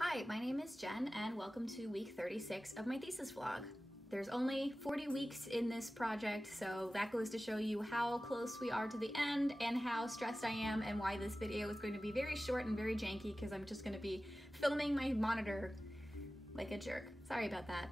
Hi, my name is Jen and welcome to week 36 of my thesis vlog. There's only 40 weeks in this project, so that goes to show you how close we are to the end and how stressed I am and why this video is going to be very short and very janky because I'm just going to be filming my monitor like a jerk. Sorry about that.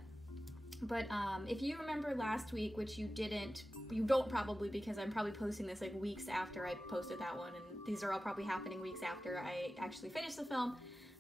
But um, if you remember last week, which you didn't, you don't probably because I'm probably posting this like weeks after I posted that one, and these are all probably happening weeks after I actually finished the film.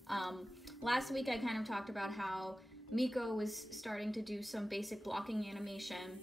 Um, last week I kind of talked about how Miko was starting to do some basic blocking animation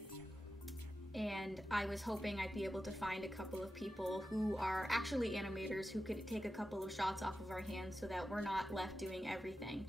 and I was hoping I'd be able to find a couple of people who are actually animators who could take a couple of shots off of our hands so that we're not left doing everything.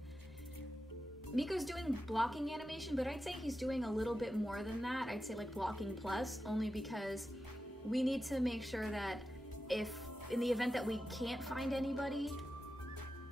Miko's doing blocking animation, but I'd say he's doing a little bit more than that. I'd say like blocking plus, only because we need to make sure that if in the event that we can't find anybody,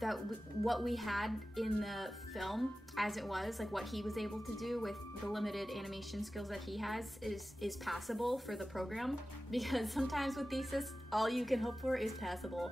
that what we had in the film as it was like what he was able to do with the limited animation skills that he has is is passable for the program. Because sometimes with thesis all you can hope for is passable.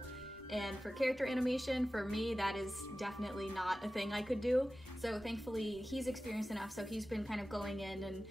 And for character animation for me that is definitely not a thing i could do. So thankfully he's experienced enough so he's been kind of going in and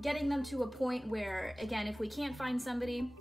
getting them to a point where again if we can't find somebody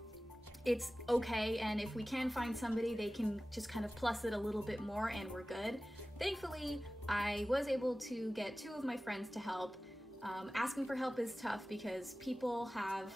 it's okay and if we can find somebody they can just kind of plus it a little bit more and we're good. Thankfully i was able to get two of my friends to help. Um, asking for help is tough because people have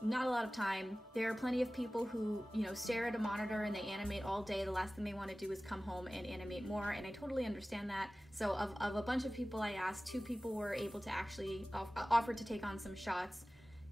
not a lot of time. There are plenty of people who you know stare at a monitor and they animate all day. The last thing they want to do is come home and animate more and i totally understand that. So of, of a bunch of people i asked two people were able to actually off- offer to take on some shots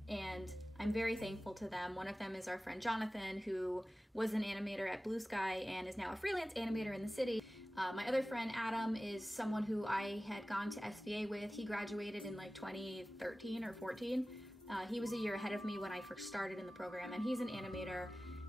and I'm very thankful to them. One of them is our friend Jonathan, who was an animator at Blue Sky and is now a freelance animator in the city. Uh, my other friend Adam is someone who I had gone to SVA with. He graduated in like 2013 or 14. Uh, he was a year ahead of me when I first started in the program, and he's an animator.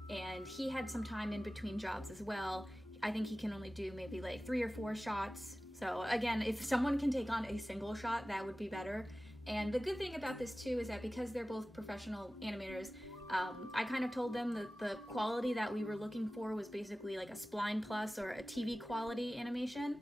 And he had some time in between jobs as well. I think he can only do maybe like three or four shots. So, again, if someone can take on a single shot, that would be better. And the good thing about this too is that because they're both professional animators, um, I kind of told them that the quality that we were looking for was basically like a spline plus or a TV quality animation.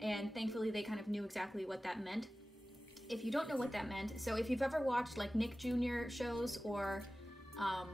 And thankfully they kind of knew exactly what that meant. If you don't know what that meant, so if you've ever watched like Nick Jr. shows or um,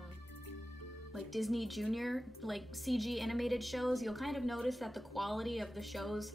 like Disney Junior, like CG animated shows, you'll kind of notice that the quality of the shows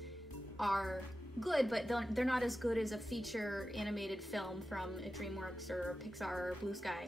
are good, but they're not as good as a feature animated film from DreamWorks or Pixar or Blue Sky.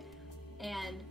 And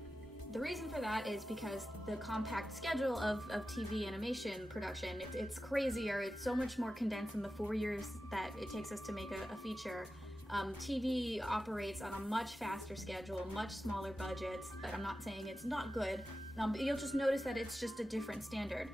the reason for that is because the compact schedule of, of TV animation production, it, it's crazier, it's so much more condensed in the four years that it takes us to make a, a feature. Um, TV operates on a much faster schedule, much smaller budgets, but I'm not saying it's not good. Um, you'll just notice that it's just a different standard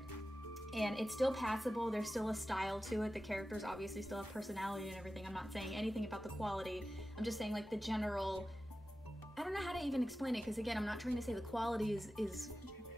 and it's still passable. There's still a style to it. The characters obviously still have personality and everything. I'm not saying anything about the quality. I'm just saying like the general. I don't know how to even explain it because again, I'm not trying to say the quality is is.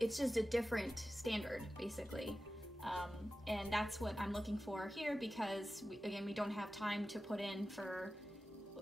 It's just a different standard basically. Um, and that's what I'm looking for here because we, again, we don't have time to put in for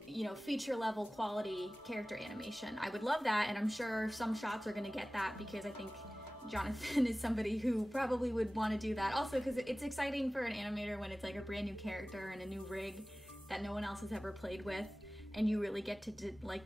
you know feature level quality character animation. I would love that, and I'm sure some shots are going to get that because I think Jonathan is somebody who probably would want to do that. Also, because it's exciting for an animator when it's like a brand new character and a new rig that no one else has ever played with, and you really get to, to like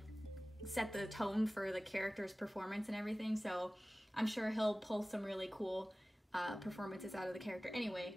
set the tone for the character's performance and everything. So I'm sure he'll pull some really cool uh, performances out of the character anyway.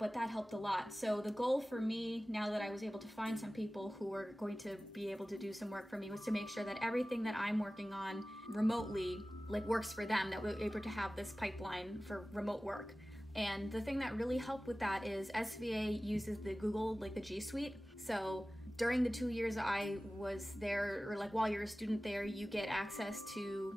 But that helped a lot. So the goal for me, now that I was able to find some people who were going to be able to do some work for me, was to make sure that everything that I'm working on remotely like works for them that we're able to have this pipeline for remote work and the thing that really helped with that is sva uses the google like the g suite so during the two years I was there, or like while you're a student there, you get access to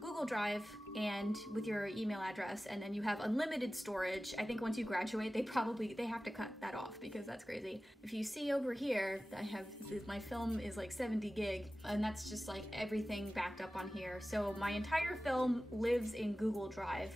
Google Drive and with your email address, and then you have unlimited storage. I think once you graduate, they probably they have to cut that off because that's crazy. If you see over here, I have my film is like 70 gig, and that's just like everything backed up on here. So my entire film lives in Google Drive,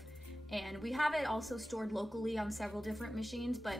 and we have it also stored locally on several different machines, but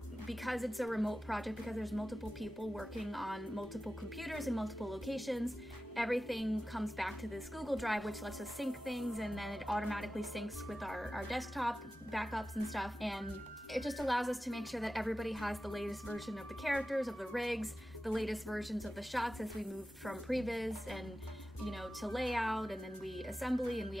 because it's a remote project, because there's multiple people working on multiple computers in multiple locations, everything comes back to this Google Drive, which lets us sync things and then it automatically syncs with our, our desktop backups and stuff. And it just allows us to make sure that everybody has the latest version of the characters, of the rigs, the latest versions of the shots as we move from previs and you know to layout and then we assembly and we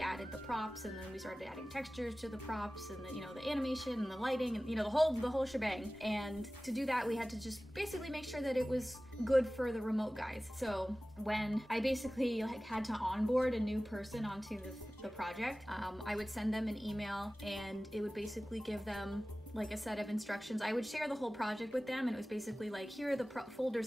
added the props and then we started adding textures to the props and the, you know the animation and the lighting and you know the whole the whole shebang. And to do that we had to just basically make sure that it was good for the remote guys. So when i basically like had to onboard a new person onto the, the project um, i would send them an email and it would basically give them like a set of instructions. I would share the whole project with them, and it was basically like, here are the folders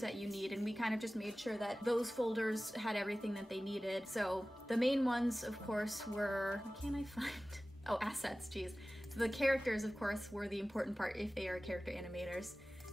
that you need, and we kind of just made sure that those folders had everything that they needed. So the main ones, of course, were what can I find? Oh, assets. Geez. So the characters, of course, were the important part if they are character animators.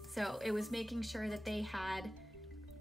So it was making sure that they had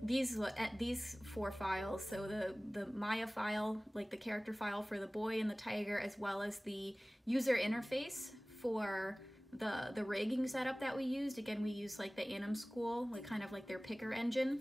these at these four files so the the maya file like the character file for the boy and the tiger as well as the user interface for the the rigging setup that we used. Again we used like the AnimSchool like kind of like their picker engine.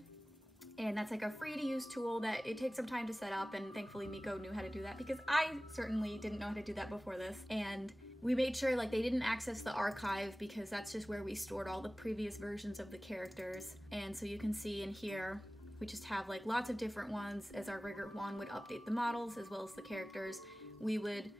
And that's like a free to use tool that it takes some time to set up and thankfully miko knew how to do that because i certainly didn't know how to do that before this. And we made sure like they didn't access the archive because that's just where we stored all the previous versions of the characters. And so you can see in here we just have like lots of different ones. As our rigger Juan would update the models as well as the characters we would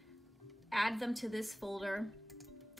add them to this folder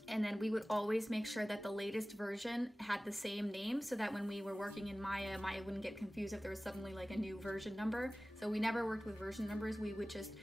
and then we would always make sure that the latest version had the same name so that when we were working in Maya, Maya wouldn't get confused if there was suddenly like a new version number. So we never worked with version numbers. We would just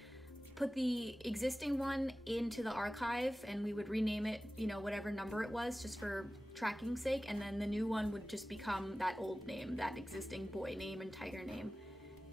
put the existing one into the archive and we would rename it, you know, whatever number it was just for tracking sake and then the new one would just become that old name, that existing boy name and tiger name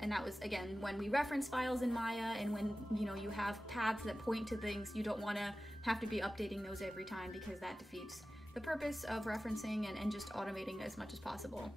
and that was again when we reference files in Maya and when you know you have paths that point to things you don't want to have to be updating those every time because that defeats the purpose of referencing and, and just automating as much as possible.